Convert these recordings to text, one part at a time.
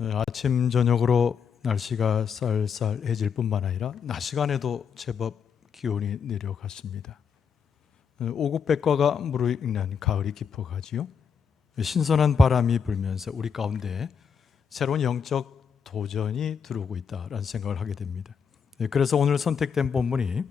어, 아침 저녁으로 날씨가 쌀쌀해질 뿐만 아니라 낮 시간에도 제법 기온이 내려갔습니다. 어, 오곡백과가 무르익는 가을이 깊어가지요. 신선한 바람이 불면서 우리 가운데 새로운 영적 도전이 들어오고 있다라는 생각을 하게 됩니다. 네, 그래서 오늘 선택된 본문이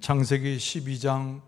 창세기 12장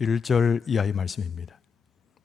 1절 이하의 말씀입니다.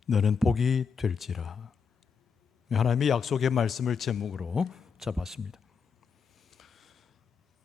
너는 복이 될지라. 하나님의 약속의 말씀을 제목으로 잡았습니다.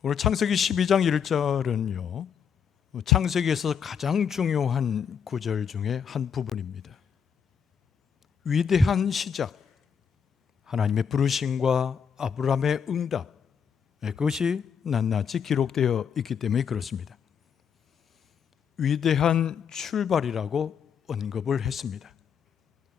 오늘 창세기 12장 1절은요. 창세기에서 가장 중요한 구절 중에 한 부분입니다. 위대한 시작, 하나님의 부르심과 아브라함의 응답, 네, 그것이 낱낱이 기록되어 있기 때문에 그렇습니다. 위대한 출발이라고 언급을 했습니다.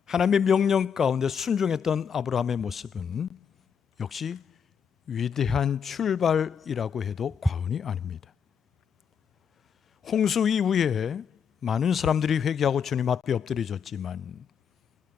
하나님의 명령 가운데 순종했던 아브라함의 모습은 역시 위대한 출발이라고 해도 과언이 아닙니다. 홍수 이후에 많은 사람들이 회개하고 주님 앞에 엎드려졌지만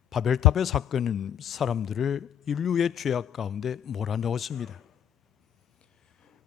바벨탑의 사건은 사람들을 인류의 죄악 가운데 몰아넣었습니다.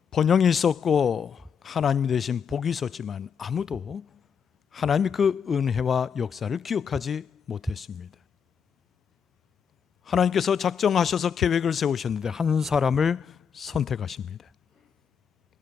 번영이 있었고 하나님 대신 복이 있었지만 아무도 하나님의 그 은혜와 역사를 기억하지 못했습니다. 하나님께서 작정하셔서 계획을 세우셨는데 한 사람을 선택하십니다.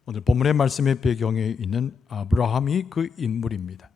오늘 본문의 말씀의 배경에 있는 아브라함이 그 인물입니다.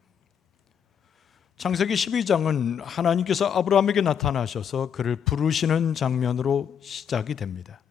창세기 12장은 하나님께서 아브라함에게 나타나셔서 그를 부르시는 장면으로 시작이 됩니다.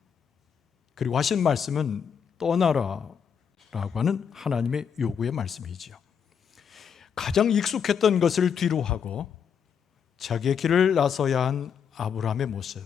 그리고 하신 말씀은 떠나라라고 하는 하나님의 요구의 말씀이지요. 가장 익숙했던 것을 뒤로 하고 자기의 길을 나서야 한 아브라함의 모습.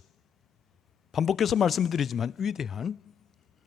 반복해서 말씀드리지만 위대한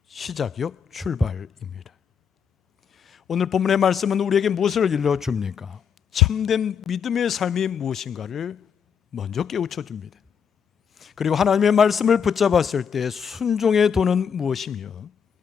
시작이요 출발입니다. 오늘 본문의 말씀은 우리에게 무엇을 일러 줍니까? 참된 믿음의 삶이 무엇인가를 먼저 깨우쳐 줍니다. 그리고 하나님의 말씀을 붙잡았을 때 순종의 도는 무엇이며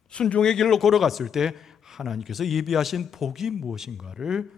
순종의 길로 걸어갔을 때 하나님께서 예비하신 복이 무엇인가를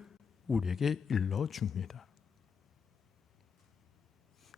우리에게 일러 줍니다.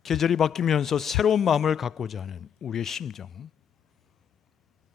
계절이 바뀌면서 새로운 마음을 갖고자 하는 우리의 심정,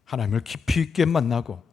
하나님을 깊이 있게 만나고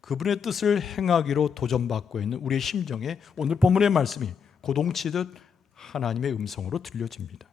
그분의 뜻을 행하기로 도전받고 있는 우리의 심정에 오늘 본문의 말씀이 고동치듯 하나님의 음성으로 들려집니다.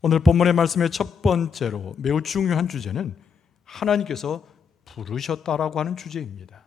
오늘 본문의 말씀의 첫 번째로 매우 중요한 주제는 하나님께서 부르셨다라고 하는 주제입니다.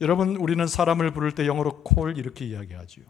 여러분, 우리는 사람을 부를 때 영어로 콜 이렇게 이야기하지요.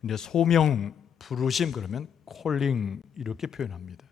근데 소명, 부르심 그러면 콜링 이렇게 표현합니다.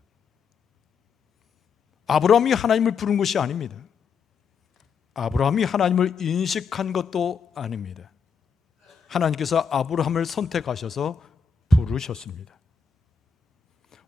아브라함이 하나님을 부른 것이 아닙니다. 아브라함이 하나님을 인식한 것도 아닙니다. 하나님께서 아브라함을 선택하셔서 부르셨습니다.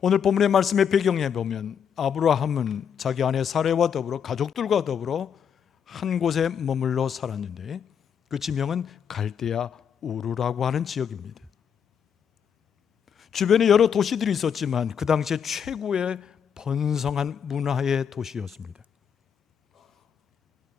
오늘 본문의 말씀의 배경에 보면 아브라함은 자기 아내 사레와 더불어 가족들과 더불어 한 곳에 머물러 살았는데 그 지명은 갈대아 우르라고 하는 지역입니다. 주변에 여러 도시들이 있었지만 그 당시에 최고의 번성한 문화의 도시였습니다.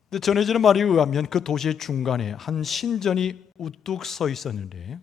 근데 전해지는 말에 의하면 그 도시의 중간에 한 신전이 우뚝 서 있었는데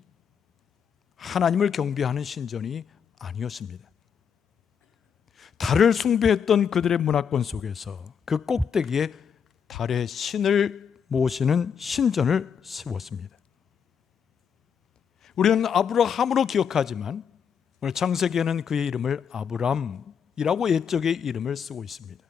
하나님을 경배하는 신전이 아니었습니다. 달을 숭배했던 그들의 문화권 속에서 그 꼭대기에 달의 신을 모시는 신전을 세웠습니다. 우리는 아브라함으로 기억하지만 오늘 창세기에는 그의 이름을 아브람이라고 옛적의 이름을 쓰고 있습니다.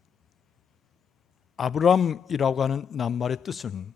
아브람이라고 하는 낱말의 뜻은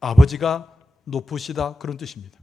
아버지가 높으시다 그런 뜻입니다.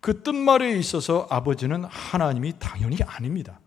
그 뜻말에 있어서 아버지는 하나님이 당연히 아닙니다.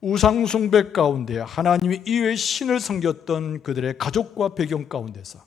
우상숭배 가운데 하나님이 이외의 신을 섬겼던 그들의 가족과 배경 가운데서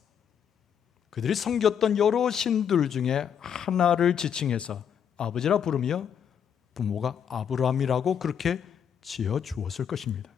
그들이 섬겼던 여러 신들 중에 하나를 지칭해서 아버지라 부르며 부모가 아브라함이라고 그렇게 지어 주었을 것입니다.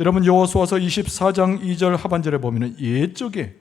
여러분 여호수아서 24장 2절 하반절에 보면은 옛적에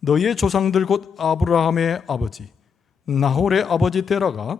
너희의 조상들 곧 아브라함의 아버지 나홀의 아버지 데라가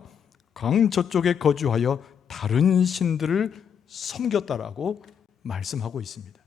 강 저쪽에 거주하여 다른 신들을 섬겼다라고 말씀하고 있습니다.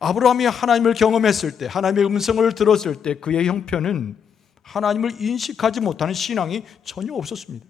아브라함이 하나님을 경험했을 때 하나님의 음성을 들었을 때 그의 형편은 하나님을 인식하지 못하는 신앙이 전혀 없었습니다.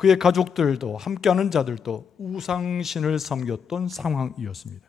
그의 가족들도 함께하는 자들도 우상신을 섬겼던 상황이었습니다.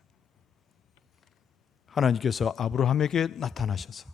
하나님께서 아브라함에게 나타나셔서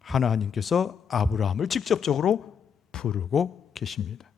하나님께서 아브라함을 직접적으로 부르고 계십니다.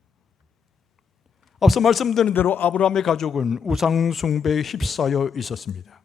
앞서 말씀드린 대로 아브라함의 가족은 우상숭배에 휩싸여 있었습니다.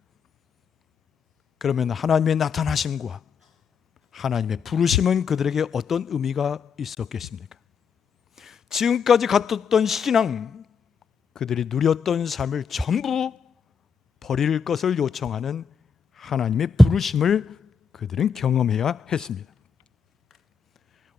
그러면 하나님의 나타나심과 하나님의 부르심은 그들에게 어떤 의미가 있었겠습니까? 지금까지 갖췄던 신앙, 그들이 누렸던 삶을 전부 버릴 것을 요청하는 하나님의 부르심을 그들은 경험해야 했습니다.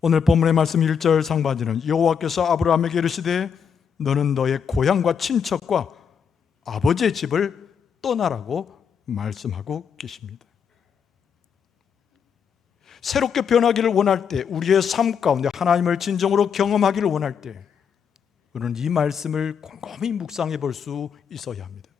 오늘 본문의 말씀 1절 상반절은 여호와께서 아브라함에게 이르시되 너는 너의 고향과 친척과 아버지의 집을 떠나라고 말씀하고 계십니다. 새롭게 변하기를 원할 때, 우리의 삶 가운데 하나님을 진정으로 경험하기를 원할 때, 우리는 이 말씀을 곰곰이 묵상해 볼 수 있어야 합니다.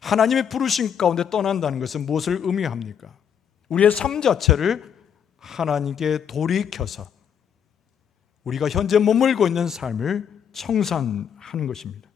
하나님의 부르심 가운데 떠난다는 것은 무엇을 의미합니까? 우리의 삶 자체를 하나님께 돌이켜서 우리가 현재 머물고 있는 삶을 청산하는 것입니다.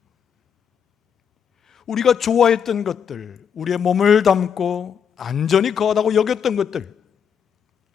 우리가 좋아했던 것들, 우리의 몸을 담고 안전히 거하다고 여겼던 것들,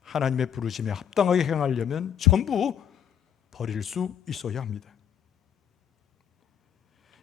하나님의 부르심에 합당하게 행하려면 전부 버릴 수 있어야 합니다.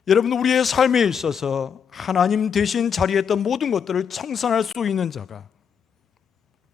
여러분, 우리의 삶에 있어서 하나님 대신 자리했던 모든 것들을 청산할 수 있는 자가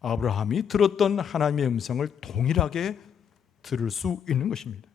아브라함이 들었던 하나님의 음성을 동일하게 들을 수 있는 것입니다.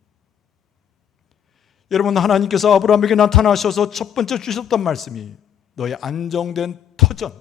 여러분, 하나님께서 아브라함에게 나타나셔서 첫 번째 주셨던 말씀이 너의 안정된 터전,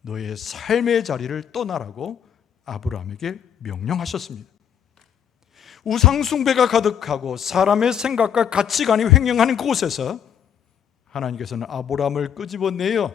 너의 삶의 자리를 떠나라고 아브라함에게 명령하셨습니다. 우상숭배가 가득하고 사람의 생각과 가치관이 횡령하는 그곳에서 하나님께서는 아브라함을 끄집어내어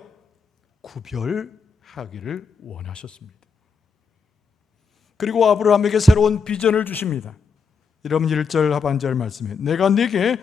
구별하기를 원하셨습니다. 그리고 아브라함에게 새로운 비전을 주십니다. 여러분 1절 하반절 말씀에 내가 네게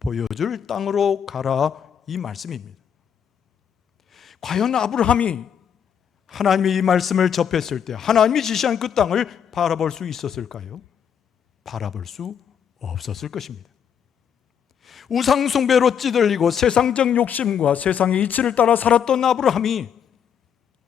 보여줄 땅으로 가라 이 말씀입니다. 과연 아브라함이 하나님의 이 말씀을 접했을 때 하나님이 지시한 그 땅을 바라볼 수 있었을까요? 바라볼 수 없었을 것입니다. 우상숭배로 찌들리고 세상적 욕심과 세상의 이치를 따라 살았던 아브라함이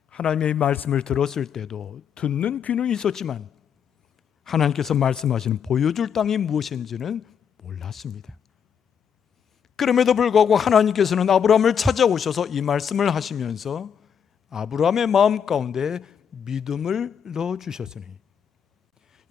하나님의 말씀을 들었을 때도 듣는 귀는 있었지만 하나님께서 말씀하시는 보여줄 땅이 무엇인지는 몰랐습니다. 그럼에도 불구하고 하나님께서는 아브라함을 찾아오셔서 이 말씀을 하시면서 아브라함의 마음 가운데 믿음을 넣어 주셨으니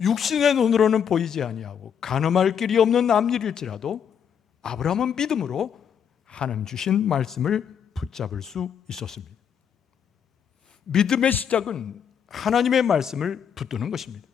육신의 눈으로는 보이지 아니하고 가늠할 길이 없는 남일일지라도 아브라함은 믿음으로 하나님 주신 말씀을 붙잡을 수 있었습니다. 믿음의 시작은 하나님의 말씀을 붙드는 것입니다.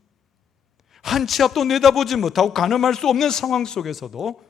한 치 앞도 내다보지 못하고 가늠할 수 없는 상황 속에서도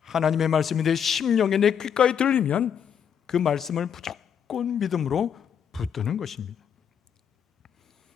하나님의 말씀이 내 심령에 내 귓가에 들리면 그 말씀을 무조건 믿음으로 붙드는 것입니다.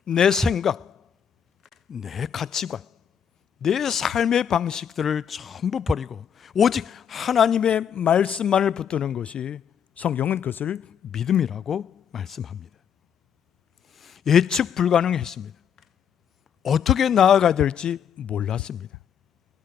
내 생각, 내 가치관, 내 삶의 방식들을 전부 버리고 오직 하나님의 말씀만을 붙드는 것이 성경은 그것을 믿음이라고 말씀합니다. 예측 불가능했습니다. 어떻게 나아가야 될지 몰랐습니다.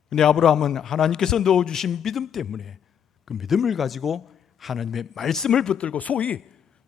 근데 아브라함은 하나님께서 넣어주신 믿음 때문에 그 믿음을 가지고 하나님의 말씀을 붙들고 소위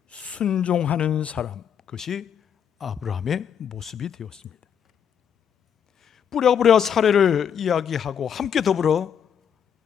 순종하는 사람, 그것이 아브라함의 모습이 되었습니다. 뿌려뿌려 사례를 이야기하고 함께 더불어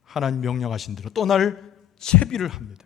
하나님 명령하신 대로 떠날 채비를 합니다.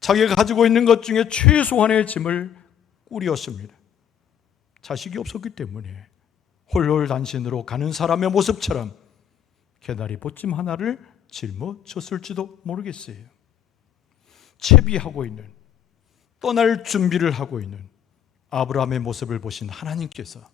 자기가 가지고 있는 것 중에 최소한의 짐을 꾸렸습니다. 자식이 없었기 때문에 홀홀단신으로 가는 사람의 모습처럼 개다리 보침 하나를 짊어졌을지도 모르겠어요. 채비하고 있는 떠날 준비를 하고 있는 아브라함의 모습을 보신 하나님께서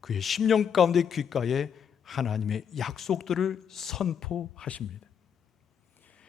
그의 심령 가운데 귓가에 하나님의 약속들을 선포하십니다.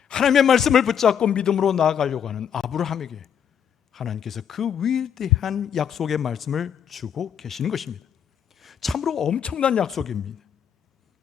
하나님의 말씀을 붙잡고 믿음으로 나아가려고 하는 아브라함에게 하나님께서 그 위대한 약속의 말씀을 주고 계시는 것입니다. 참으로 엄청난 약속입니다.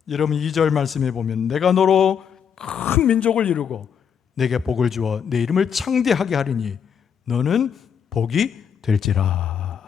여러분 2절 말씀에 보면 내가 너로 큰 민족을 이루고 내게 복을 주어 내 이름을 창대하게 하리니 너는 복이 될지라.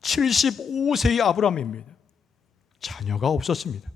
75세의 아브라함입니다. 자녀가 없었습니다.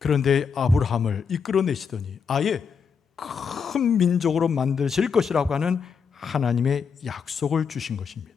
그런데 아브라함을 이끌어내시더니 아예 큰 민족으로 만드실 것이라고 하는 하나님의 약속을 주신 것입니다.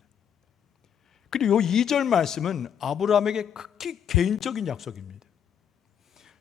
그리고 2절 말씀은 아브라함에게 극히 개인적인 약속입니다.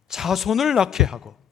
자손을 낳게 하고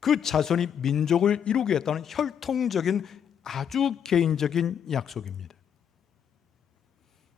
그 자손이 민족을 이루게 했다는 혈통적인 아주 개인적인 약속입니다.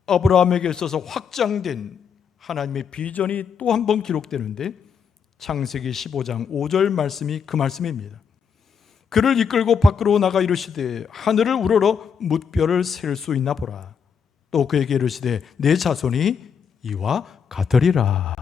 아브라함에게 있어서 확장된 하나님의 비전이 또 한 번 기록되는데 창세기 15장 5절 말씀이 그 말씀입니다. 그를 이끌고 밖으로 나가 이르시되 하늘을 우러러 뭇별을 셀 수 있나 보라. 또 그에게 이르시되 내 자손이 이와 같으리라.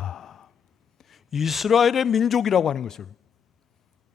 이스라엘의 민족이라고 하는 것을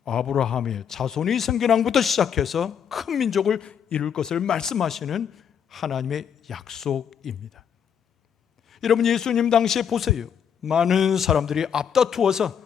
아브라함의 자손이 생겨난부터 시작해서 큰 민족을 이룰 것을 말씀하시는 하나님의 약속입니다. 여러분 예수님 당시에 보세요. 많은 사람들이 앞다투어서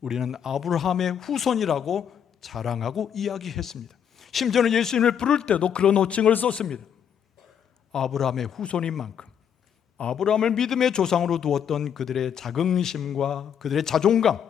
우리는 아브라함의 후손이라고 자랑하고 이야기했습니다. 심지어는 예수님을 부를 때도 그런 호칭을 썼습니다. 아브라함의 후손인 만큼 아브라함을 믿음의 조상으로 두었던 그들의 자긍심과 그들의 자존감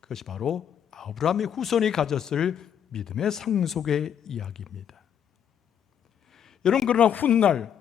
그것이 바로 아브라함의 후손이 가졌을 믿음의 상속의 이야기입니다. 여러분 그러나 훗날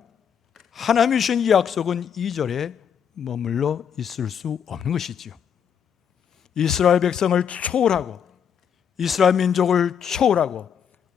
하나님이 주신 이 약속은 2절에 머물러 있을 수 없는 것이지요. 이스라엘 백성을 초월하고 이스라엘 민족을 초월하고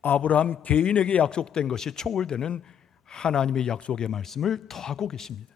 아브라함 개인에게 약속된 것이 초월되는 하나님의 약속의 말씀을 더하고 계십니다.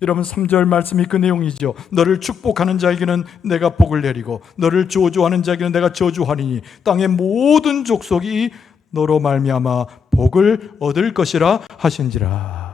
여러분 3절 말씀이 그 내용이죠. 너를 축복하는 자에게는 내가 복을 내리고 너를 저주하는 자에게는 내가 저주하리니 땅의 모든 족속이 너로 말미암아 복을 얻을 것이라 하신지라.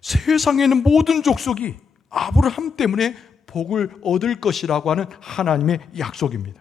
세상에 있는 모든 족속이 아브라함 때문에 복을 얻을 것이라고 하는 하나님의 약속입니다.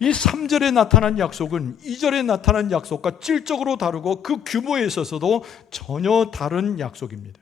이 3절에 나타난 약속은 2절에 나타난 약속과 질적으로 다르고 그 규모에 있어서도 전혀 다른 약속입니다.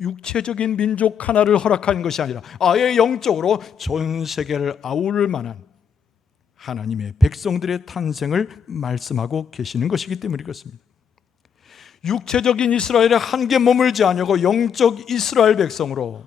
육체적인 민족 하나를 허락한 것이 아니라 아예 영적으로 전 세계를 아우를 만한 하나님의 백성들의 탄생을 말씀하고 계시는 것이기 때문에 그렇습니다. 육체적인 이스라엘에 한계 머물지 않냐고 영적 이스라엘 백성으로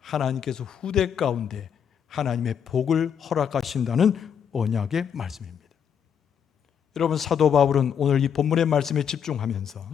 하나님께서 후대 가운데 하나님의 복을 허락하신다는 언약의 말씀입니다. 여러분 사도 바울은 오늘 이 본문의 말씀에 집중하면서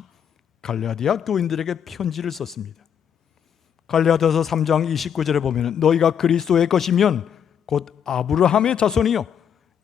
갈라디아 교인들에게 편지를 썼습니다. 갈라디아서 3장 29절에 보면 너희가 그리스도의 것이면 곧 아브라함의 자손이요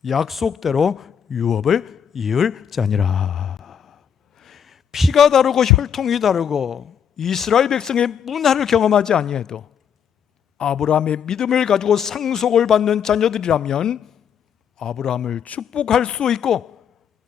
약속대로 유업을 이을 자니라. 피가 다르고 혈통이 다르고 이스라엘 백성의 문화를 경험하지 아니해도 아브라함의 믿음을 가지고 상속을 받는 자녀들이라면 아브라함을 축복할 수 있고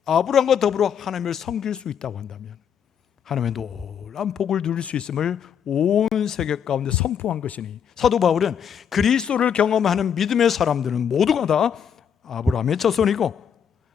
아브라함과 더불어 하나님을 섬길 수 있다고 한다면 하나님의 놀라운 복을 누릴 수 있음을 온 세계 가운데 선포한 것이니 사도 바울은 그리스도를 경험하는 믿음의 사람들은 모두가 다 아브라함의 자손이고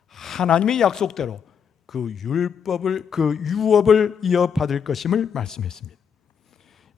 하나님의 약속대로 그 율법을 그 유업을 이어받을 것임을 말씀했습니다.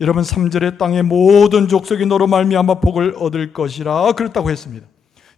여러분 3절의 땅의 모든 족속이 너로 말미암아 복을 얻을 것이라 그랬다고 했습니다.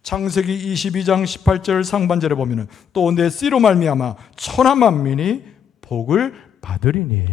창세기 22장 18절 상반절에 보면은 또 내 씨로 말미암아 천하 만민이 복을 받으리니.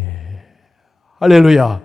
할렐루야.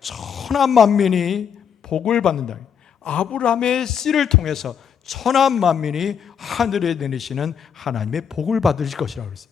천하 만민이 복을 받는다. 아브라함의 씨를 통해서 천하 만민이 하늘에 내리시는 하나님의 복을 받으실 것이라고 그랬어요.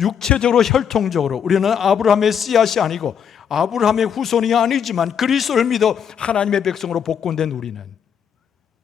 육체적으로 혈통적으로 우리는 아브라함의 씨앗이 아니고 아브라함의 후손이 아니지만 그리스도를 믿어 하나님의 백성으로 복권된 우리는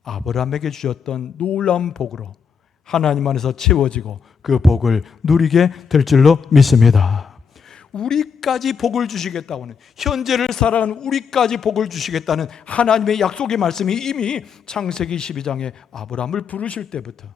아브라함에게 주셨던 놀라운 복으로 하나님 안에서 채워지고 그 복을 누리게 될 줄로 믿습니다. 우리까지 복을 주시겠다고는 현재를 살아가는 우리까지 복을 주시겠다는 하나님의 약속의 말씀이 이미 창세기 12장에 아브라함을 부르실 때부터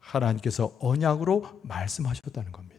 하나님께서 언약으로 말씀하셨다는 겁니다.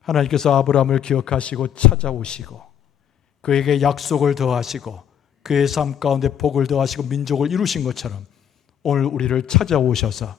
하나님께서 아브라함을 기억하시고 찾아오시고 그에게 약속을 더하시고 그의 삶 가운데 복을 더하시고 민족을 이루신 것처럼 오늘 우리를 찾아오셔서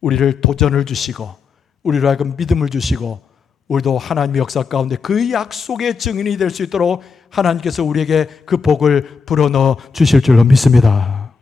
우리를 도전을 주시고 우리로 하여금 믿음을 주시고 우리도 하나님의 역사 가운데 그 약속의 증인이 될 수 있도록 하나님께서 우리에게 그 복을 불어넣어 주실 줄로 믿습니다.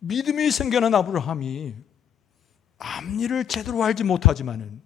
믿음이 생겨난 아브라함이 앞일을 제대로 알지 못하지만은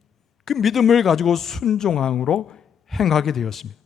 그 믿음을 가지고 순종함으로 행하게 되었습니다.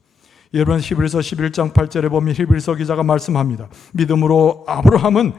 여러분 히브리서 11장 8절에 보면 히브리서 기자가 말씀합니다. 믿음으로 아브라함은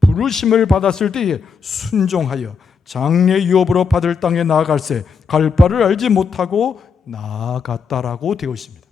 부르심을 받았을 때에 순종하여 장래 유업으로 받을 땅에 나아갈새 갈 바를 알지 못하고 나아갔다라고 되어 있습니다.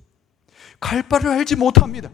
갈 바를 알지 못합니다.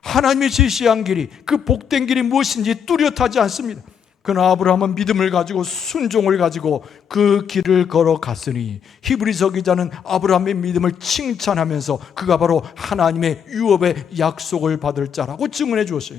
하나님이 제시한 길이 그 복된 길이 무엇인지 뚜렷하지 않습니다. 그러나 아브라함은 믿음을 가지고 순종을 가지고 그 길을 걸어갔으니 히브리서 기자는 아브라함의 믿음을 칭찬하면서 그가 바로 하나님의 유업의 약속을 받을 자라고 증언해 주었어요.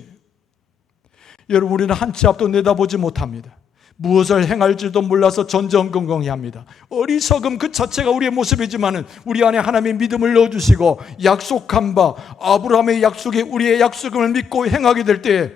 여러분 우리는 한 치 앞도 내다보지 못합니다. 무엇을 행할지도 몰라서 전전긍긍해 합니다. 어리석음 그 자체가 우리의 모습이지만은 우리 안에 하나님의 믿음을 넣어 주시고 약속한 바 아브라함의 약속에 우리의 약속을 믿고 행하게 될 때에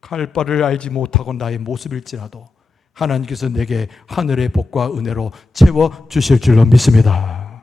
갈 바를 알지 못하고 나의 모습일지라도 하나님께서 내게 하늘의 복과 은혜로 채워 주실 줄로 믿습니다.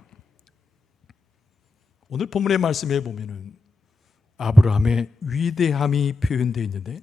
오늘 본문의 말씀에 보면은 아브라함의 위대함이 표현되어 있는데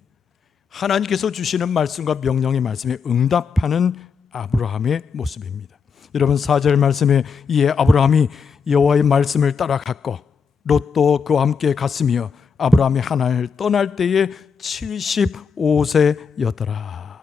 하나님께서 주시는 말씀과 명령의 말씀에 응답하는 아브라함의 모습입니다. 여러분 4절 말씀에 이에 아브라함이 여호와의 말씀을 따라갔고 롯도 그와 함께 갔으며 아브라함이 하나를 떠날 때에 75세였더라.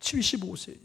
75세.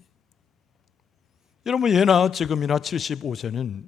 여러분 예나 지금이나 75세는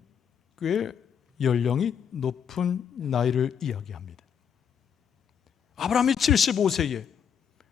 꽤 연령이 높은 나이를 이야기합니다. 아브라함이 75세에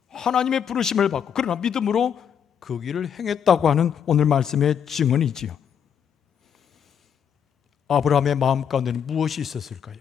하나님의 부르심을 받고 그러나 믿음으로 그 길을 행했다고 하는 오늘 말씀의 증언이지요. 아브라함의 마음 가운데는 무엇이 있었을까요?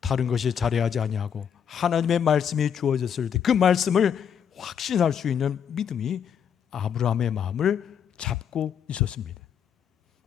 다른 것이 자리하지 아니하고 하나님의 말씀이 주어졌을 때 그 말씀을 확신할 수 있는 믿음이 아브라함의 마음을 잡고 있었습니다.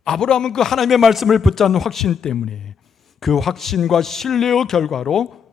아브라함은 그 하나님의 말씀을 붙잡는 확신 때문에 그 확신과 신뢰의 결과로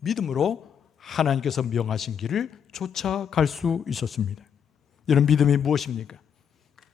믿음으로 하나님께서 명하신 길을 쫓아갈 수 있었습니다. 이런 믿음이 무엇입니까?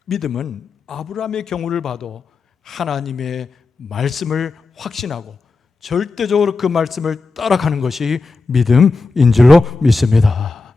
믿음은 아브라함의 경우를 봐도 하나님의 말씀을 확신하고 절대적으로 그 말씀을 따라가는 것이 믿음인 줄로 믿습니다.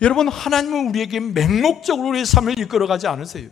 여러분, 하나님은 우리에게 맹목적으로 우리의 삶을 이끌어가지 않으세요.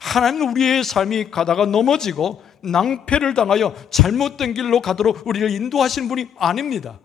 하나님은 우리의 삶이 가다가 넘어지고 낭패를 당하여 잘못된 길로 가도록 우리를 인도하시는 분이 아닙니다.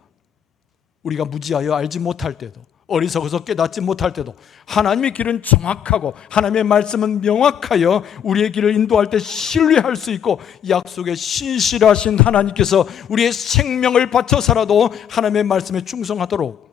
우리가 무지하여 알지 못할 때도 어리석어서 깨닫지 못할 때도 하나님의 길은 정확하고 하나님의 말씀은 명확하여 우리의 길을 인도할 때 신뢰할 수 있고 약속에 신실하신 하나님께서 우리의 생명을 바쳐서라도 하나님의 말씀에 충성하도록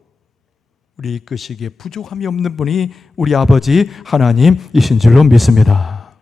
우리 이끄시기에 부족함이 없는 분이 우리 아버지 하나님이신 줄로 믿습니다.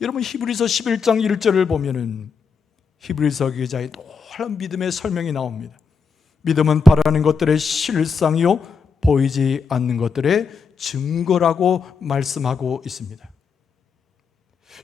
여러분 히브리서 11장 1절을 보면은 히브리서 기자의 놀라운 믿음의 설명이 나옵니다. 믿음은 바라는 것들의 실상이요 보이지 않는 것들의 증거라고 말씀하고 있습니다.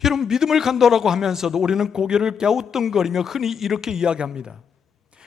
여러분 믿음을 간다라고 하면서도 우리는 고개를 갸우뚱거리며 흔히 이렇게 이야기합니다.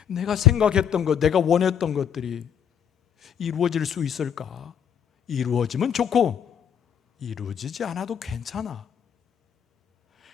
내가 생각했던 것, 내가 원했던 것들이 이루어질 수 있을까? 이루어지면 좋고 이루어지지 않아도 괜찮아.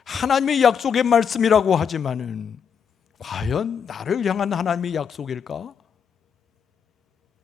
하나님의 약속의 말씀이라고 하지만은 과연 나를 향한 하나님의 약속일까?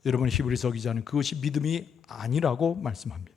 여러분 히브리서 기자는 그것이 믿음이 아니라고 말씀합니다.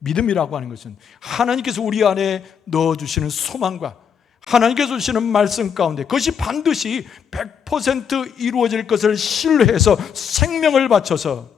믿음이라고 하는 것은 하나님께서 우리 안에 넣어 주시는 소망과 하나님께서 주시는 말씀 가운데 그것이 반드시 100% 이루어질 것을 신뢰해서 생명을 바쳐서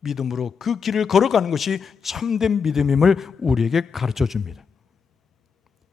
믿음으로 그 길을 걸어가는 것이 참된 믿음임을 우리에게 가르쳐 줍니다.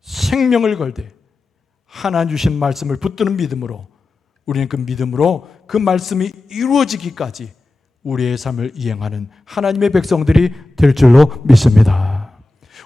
생명을 걸되 하나님 주신 말씀을 붙드는 믿음으로 우리는 그 믿음으로 그 말씀이 이루어지기까지 우리의 삶을 이행하는 하나님의 백성들이 될 줄로 믿습니다.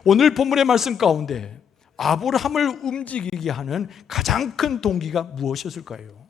오늘 본문의 말씀 가운데 아브라함을 움직이게 하는 가장 큰 동기가 무엇이었을까요?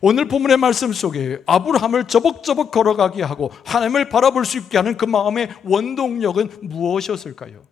오늘 본문의 말씀 속에 아브라함을 저벅저벅 걸어가게 하고 하나님을 바라볼 수 있게 하는 그 마음의 원동력은 무엇이었을까요?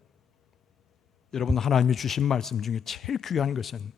여러분 하나님이 주신 말씀 중에 제일 귀한 것은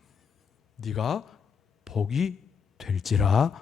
네가 복이 될지라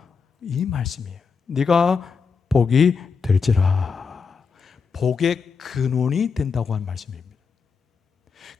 이 말씀이에요. 네가 복이 될지라. 복의 근원이 된다고 한 말씀입니다.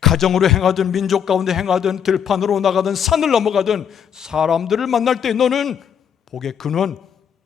가정으로 행하든 민족 가운데 행하든 들판으로 나가든 산을 넘어가든 사람들을 만날 때 너는 복의 근원,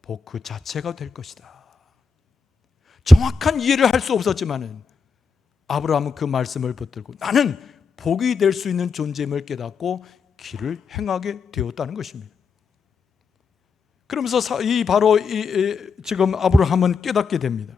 복 그 자체가 될 것이다. 정확한 이해를 할 수 없었지만은 아브라함은 그 말씀을 붙들고 나는 복이 될 수 있는 존재임을 깨닫고 길을 행하게 되었다는 것입니다. 그러면서 사- 이 바로 이, 이 지금 아브라함은 깨닫게 됩니다.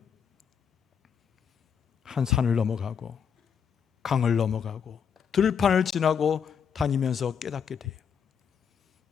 한 산을 넘어가고 강을 넘어가고 들판을 지나고 다니면서 깨닫게 돼요.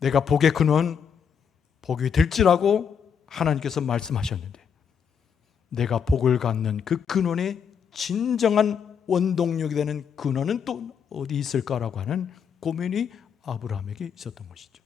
내가 복의 근원 복이 될지라고 하나님께서 말씀하셨는데 내가 복을 갖는 그 근원의 진정한 원동력이 되는 근원은 또 어디 있을까라고 하는 고민이 아브라함에게 있었던 것이죠.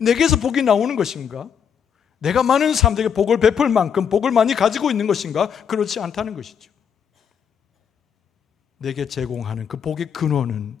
내게서 복이 나오는 것인가? 내가 많은 사람들에게 복을 베풀 만큼 복을 많이 가지고 있는 것인가? 그렇지 않다는 것이죠. 내게 제공하는 그 복의 근원은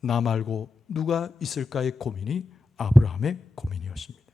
나 말고 누가 있을까의 고민이 아브라함의 고민이었습니다.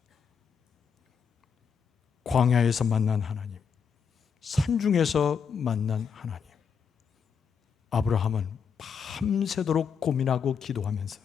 광야에서 만난 하나님, 산중에서 만난 하나님. 아브라함은 밤새도록 고민하고 기도하면서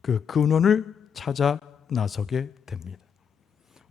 그 근원을 찾아 나서게 됩니다.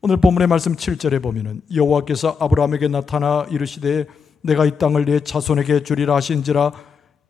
오늘 본문의 말씀 7절에 보면은 여호와께서 아브라함에게 나타나 이르시되 내가 이 땅을 내 자손에게 주리라 하신지라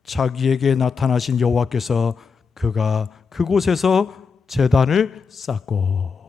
자기에게 나타나신 여호와께서 그가 그곳에서 제단을 쌓고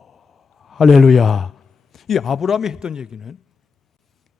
할렐루야. 이 아브라함이 했던 얘기는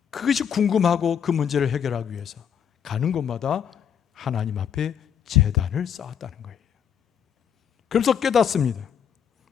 그것이 궁금하고 그 문제를 해결하기 위해서 가는 곳마다 하나님 앞에 제단을 쌓았다는 거예요. 그래서 깨닫습니다.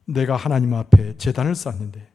내가 하나님 앞에 제단을 쌓는데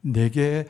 내게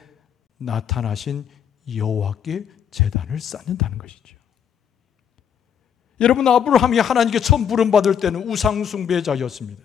나타나신 여호와께 제단을 쌓는다는 것이죠. 여러분 아브라함이 하나님께 처음 부름 받을 때는 우상 숭배자였습니다.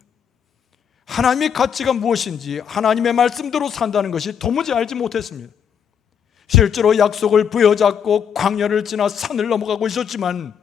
하나님의 가치가 무엇인지 하나님의 말씀대로 산다는 것이 도무지 알지 못했습니다. 실제로 약속을 부여잡고 광야를 지나 산을 넘어가고 있었지만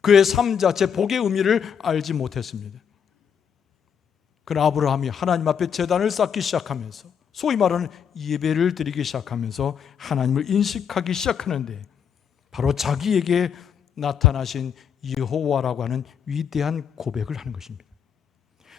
그의 삶 자체 복의 의미를 알지 못했습니다. 그러나 아브라함이 하나님 앞에 재단을 쌓기 시작하면서 소위 말하는 예배를 드리기 시작하면서 하나님을 인식하기 시작하는데 바로 자기에게 나타나신 여호와라고 하는 위대한 고백을 하는 것입니다.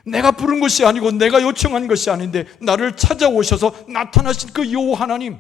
내가 부른 것이 아니고 내가 요청한 것이 아닌데 나를 찾아오셔서 나타나신 그 여호와 하나님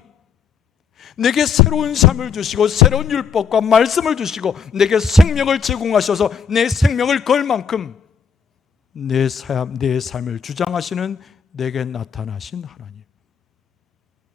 내게 새로운 삶을 주시고 새로운 율법과 말씀을 주시고 내게 생명을 제공하셔서 내 생명을 걸 만큼 내 삶, 내 삶을 주장하시는 내게 나타나신 하나님.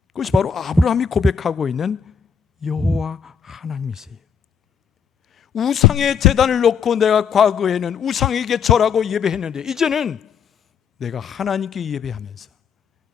그것이 바로 아브라함이 고백하고 있는 여호와 하나님이세요. 우상의 재단을 놓고 내가 과거에는 우상에게 절하고 예배했는데 이제는 내가 하나님께 예배하면서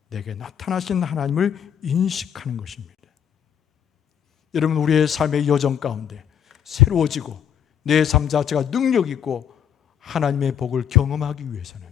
내게 나타나신 하나님을 인식하는 것입니다. 여러분 우리의 삶의 여정 가운데 새로워지고 내 삶 자체가 능력 있고 하나님의 복을 경험하기 위해서는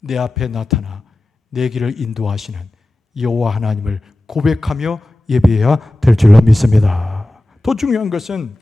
내 앞에 나타나 내 길을 인도하시는 여호와 하나님을 고백하며 예배해야 될 줄로 믿습니다. 더 중요한 것은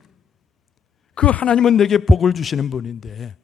그 하나님은 내게 복을 주시는 분인데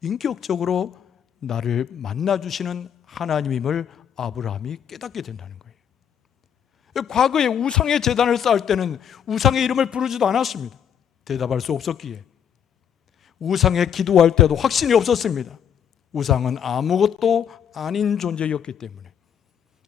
인격적으로 나를 만나 주시는 하나님임을 아브라함이 깨닫게 된다는 거예요. 과거에 우상의 재단을 쌓을 때는 우상의 이름을 부르지도 않았습니다. 대답할 수 없었기에. 우상에 기도할 때도 확신이 없었습니다. 우상은 아무것도 아닌 존재였기 때문에.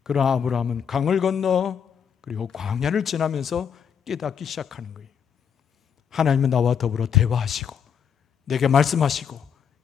그러나 아브라함은 강을 건너 그리고 광야를 지나면서 깨닫기 시작하는 거예요. 하나님은 나와 더불어 대화하시고 내게 말씀하시고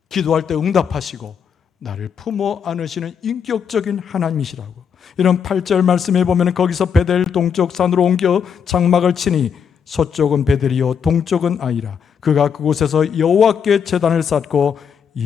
기도할 때 응답하시고 나를 품어 안으시는 인격적인 하나님이시라고. 이런 8절 말씀에 보면 거기서 베델 동쪽 산으로 옮겨 장막을 치니 서쪽은 베델이요 동쪽은 아이라. 그가 그곳에서 여호와께 제단을 쌓고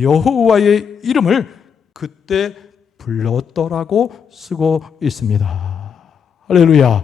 여호와의 이름을 그때 불렀더라고 쓰고 있습니다. 할렐루야.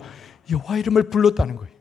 여호와 이름을 불렀다는 거예요.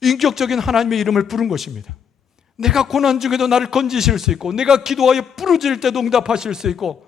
인격적인 하나님의 이름을 부른 것입니다. 내가 고난 중에도 나를 건지실 수 있고, 내가 기도하여 부르질 때도 응답하실 수 있고,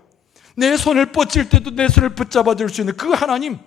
내 손을 뻗칠 때도 내 손을 붙잡아 줄 수 있는 그 하나님,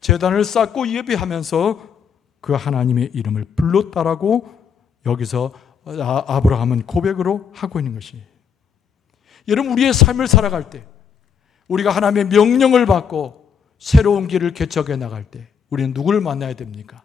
재단을 쌓고 예배하면서 그 하나님의 이름을 불렀다라고 여기서 아- 아브라함은 고백으로 하고 있는 것이. 여러분, 우리의 삶을 살아갈 때, 우리가 하나님의 명령을 받고 새로운 길을 개척해 나갈 때, 우리는 누구를 만나야 됩니까?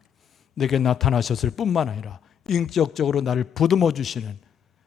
내게 나타나셨을 뿐만 아니라 인격적으로 나를 보듬어 주시는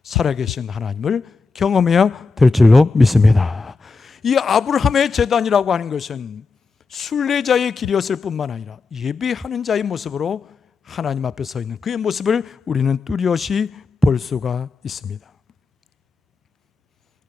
살아계신 하나님을 경험해야 될 줄로 믿습니다. 이 아브라함의 재단이라고 하는 것은 순례자의 길이었을 뿐만 아니라 예배하는 자의 모습으로 하나님 앞에 서 있는 그의 모습을 우리는 뚜렷이 볼 수가 있습니다.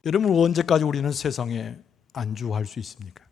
여러분 언제까지 우리는 세상에 안주할 수 있습니까?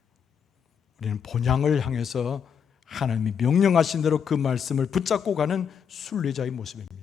우리는 본향을 향해서 하나님이 명령하신 대로 그 말씀을 붙잡고 가는 순례자의 모습입니다.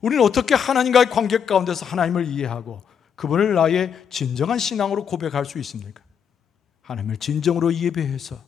우리는 어떻게 하나님과의 관계 가운데서 하나님을 이해하고 그분을 나의 진정한 신앙으로 고백할 수 있습니까? 하나님을 진정으로 예배해서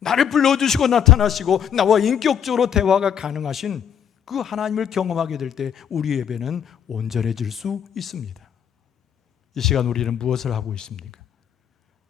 나를 불러주시고 나타나시고 나와 인격적으로 대화가 가능하신 그 하나님을 경험하게 될 때 우리 예배는 온전해질 수 있습니다. 이 시간 우리는 무엇을 하고 있습니까?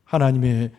하나님의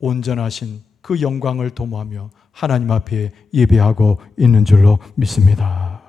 온전하신 그 영광을 도모하며 하나님 앞에 예배하고 있는 줄로 믿습니다.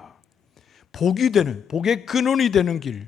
복이 되는 복의 근원이 되는 길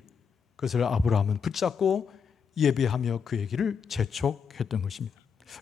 그것을 아브라함은 붙잡고 예배하며 그의 길을 재촉했던 것입니다.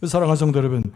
사랑하는 성도 여러분,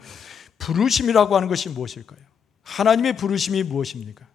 부르심이라고 하는 것이 무엇일까요? 하나님의 부르심이 무엇입니까?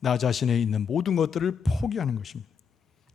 나 자신에 있는 모든 것들을 포기하는 것입니다.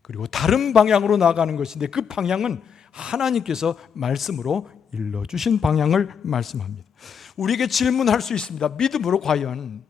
그리고 다른 방향으로 나가는 것인데 그 방향은 하나님께서 말씀으로 일러주신 방향을 말씀합니다. 우리에게 질문할 수 있습니다. 믿음으로 과연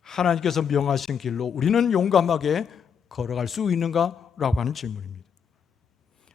하나님께서 명하신 길로 우리는 용감하게 걸어갈 수 있는가라고 하는 질문입니다.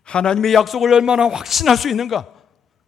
하나님의 약속을 얼마나 확신할 수 있는가?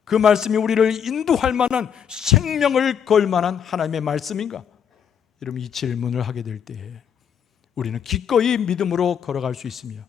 그 말씀이 우리를 인도할 만한 생명을 걸 만한 하나님의 말씀인가? 여러분 이 질문을 하게 될 때에 우리는 기꺼이 믿음으로 걸어갈 수 있으며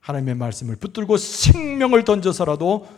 하나님의 말씀을 붙들고 생명을 던져서라도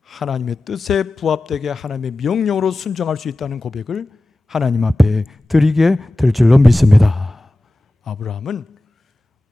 하나님의 뜻에 부합되게 하나님의 명령으로 순종할 수 있다는 고백을 하나님 앞에 드리게 될 줄로 믿습니다. 아브라함은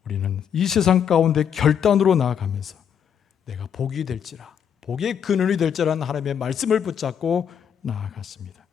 우리는 이 세상 가운데 결단으로 나아가면서 내가 복이 될지라 복의 근원이 될지라는 하나님의 말씀을 붙잡고 나아갔습니다.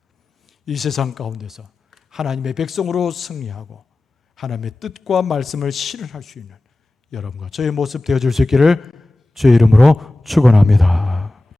이 세상 가운데서 하나님의 백성으로 승리하고 하나님의 뜻과 말씀을 실현할 수 있는 여러분과 저의 모습 되어줄 수 있기를 주의 이름으로 축원합니다.